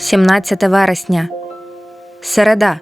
17 вересня. Середа.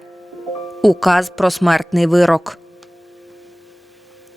Указ про смертний вирок.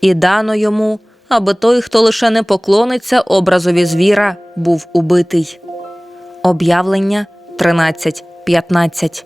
І дано йому, аби той, хто лише не поклониться образові звіра, був убитий. Об'явлення 13.15.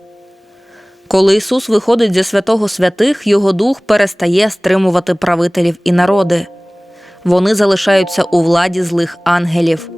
Коли Ісус виходить зі святого святих, його дух перестає стримувати правителів і народи. Вони залишаються у владі злих ангелів.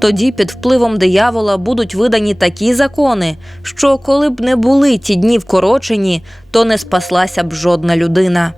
Тоді під впливом диявола будуть видані такі закони, що коли б не були ті дні вкорочені, то не спаслася б жодна людина.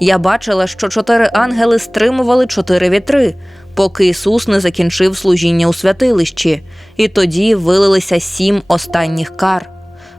Я бачила, що чотири ангели стримували чотири вітри, поки Ісус не закінчив служіння у святилищі, і тоді вилилися сім останніх кар.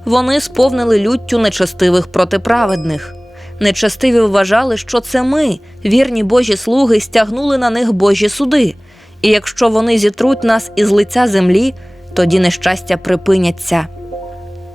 Вони сповнили люттю нечестивих проти праведних. Нечестиві вважали, що це ми, вірні Божі слуги, стягнули на них Божі суди. І якщо вони зітруть нас із лиця землі, тоді нещастя припиняться.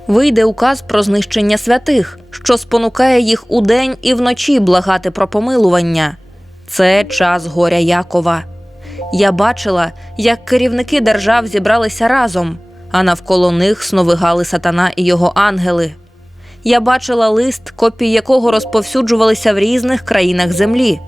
Вийде указ про знищення святих, що спонукає їх удень і вночі благати про помилування. Це час горя Якова. Я бачила, як керівники держав зібралися разом, а навколо них сновигали сатана і його ангели. Я бачила лист, копії якого розповсюджувалися в різних країнах землі.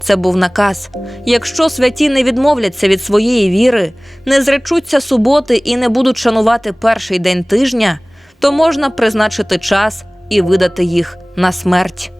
Це був наказ. Якщо святі не відмовляться від своєї віри, не зречуться суботи і не будуть шанувати перший день тижня, то можна призначити час і видати їх на смерть.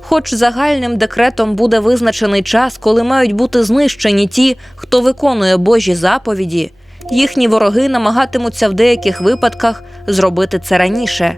Хоч загальним декретом буде визначений час, коли мають бути знищені ті, хто виконує Божі заповіді, їхні вороги намагатимуться в деяких випадках зробити це раніше.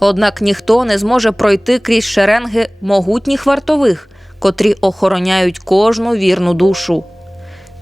Однак ніхто не зможе пройти крізь шеренги могутніх вартових, котрі охороняють кожну вірну душу.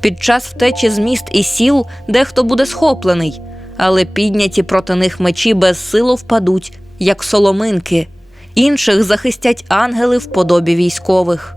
Під час втечі з міст і сіл дехто буде схоплений, але підняті проти них мечі без силу впадуть, як соломинки, інших захистять ангели в подобі військових.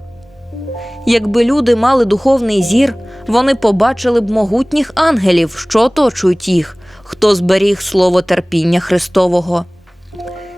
Якби люди мали духовний зір, вони побачили б могутніх ангелів, що оточують їх, хто зберіг слово терпіння Христового.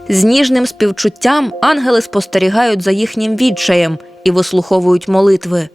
З ніжним співчуттям ангели спостерігають за їхнім відчаєм і вислуховують молитви.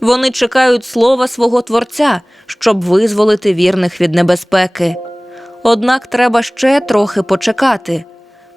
Вони чекають слова свого Творця, щоб визволити вірних від небезпеки. Однак треба ще трохи почекати.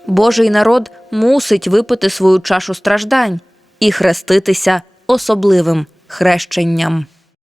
Божий народ мусить випити свою чашу страждань і хреститися особливим хрещенням.